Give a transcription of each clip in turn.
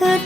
คิด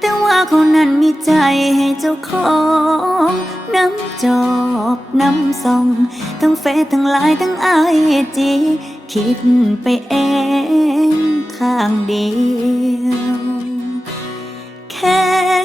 แต่ว่าเขานั้นมีใจให้เจ้าของน้ำจอบน้ำส่อง ทั้งเฟซทั้งไลน์ทั้งไอจีคิดไปเองข้างเดียวแค่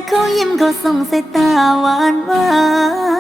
เขายิ้มเขาส่งสายตาหวานหวา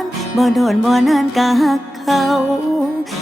นบ่โดนบ่นานกะหักเขา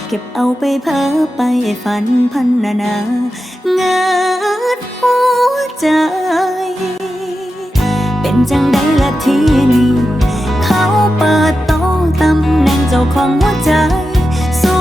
เก็บเอาไปเพ้อไปฝันพันนานาเงิดหัวใจ เป็นจังได้ละทีนี้เขาเปิดโต๊ะตำแหน่งเจ้าของหัวใจ สุ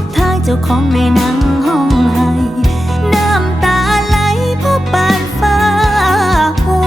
ดท้ายเจ้าของในนั่งห้องให้น้ำตาไหลเพราะปานฟ้าหู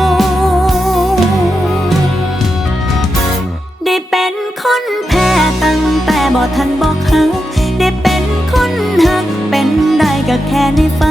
ได้เป็นคนแพ้ตั้งแต่บ่ทันบอกหักได้เป็นคนหักเป็นได้ก็แค่ในฝัน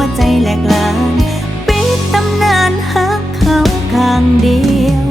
หัวใจแหลกลานปิดตำนานหักเขาข้างเดียว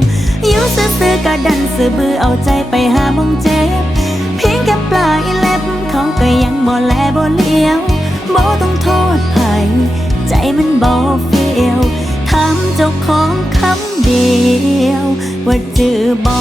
อยู่ซื่อๆกะดันซื่อบือเอาใจไปหามองเจ็บ เพียงแค่ปลายเล็บเขาก็ยังบ่แลบ่เลี้ยวบ่ต้องโทษไผใจมันบ่เฟียวถามเจ้าของคำเดียว ว่าจือบ่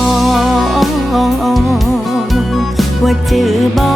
ว่าจือบ่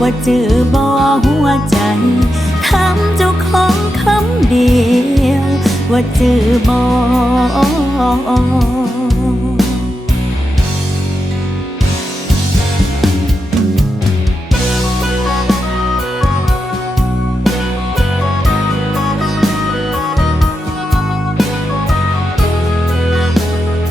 ว่าจือบ่หัวใจ ถามเจ้าของคำเดียว ว่าจือบ่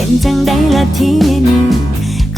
เป็นจังได้ละทีนี้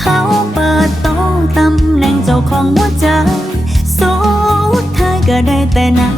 เขาเปิดโต๊ะตำแหน่งเจ้าของหัวใจสุดท้ายก็ได้แต่นั่ง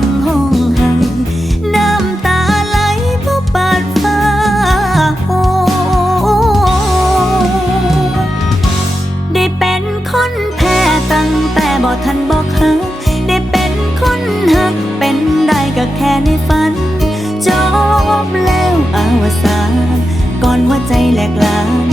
ใจแหลกลาน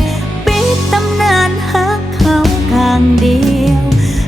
ปิดตำนานหักเขาข้างเดียว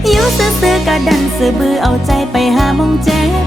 อยู่ซื่อๆกะดันซื่อบือเอาใจไปหามองเจ็บ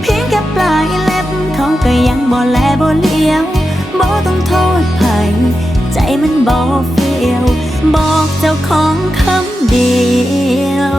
เพียงแค่ปลายเล็บเขาก็ยังบ่แลบ่เลี้ยวบ่ต้องโทษไผใจมันบ่เฟียว บอกเจ้าของคำเดียว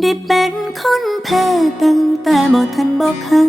ได้เป็นคนแพ้ตั้งแต่บ่ทันบอกหัก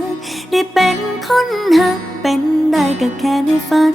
ได้เป็นคนหัก เป็นได้ก็แค่ในฝัน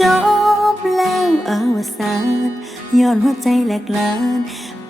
จบแล้วอวสานย้อนหัวใจแหลกลาน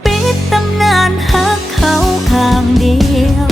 ปิดตำนานหักเขาข้างเดียว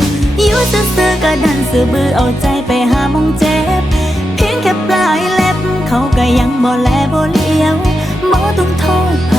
อยู่ซื่อๆก็ดันซื่อบือเอาใจไปหามองเจ็บ เพียงแค่ปลายเล็บ เขาก็ยังบ่แลบ่เลี้ยวบ่ต้องโทษไผ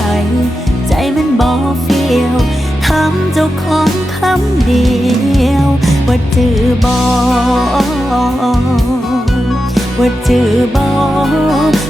ใจมันบ่เฟียวทำเจ้าของคำเดียว ว่าจือบ่ ว่าจือบอ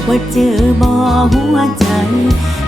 ว่าจือบอหัวใจ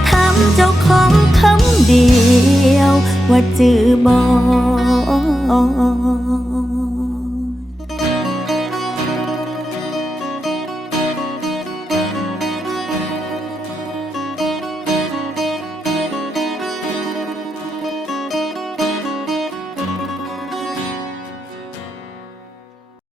ทำเจ้าของคำเดียว ว่าจือบอ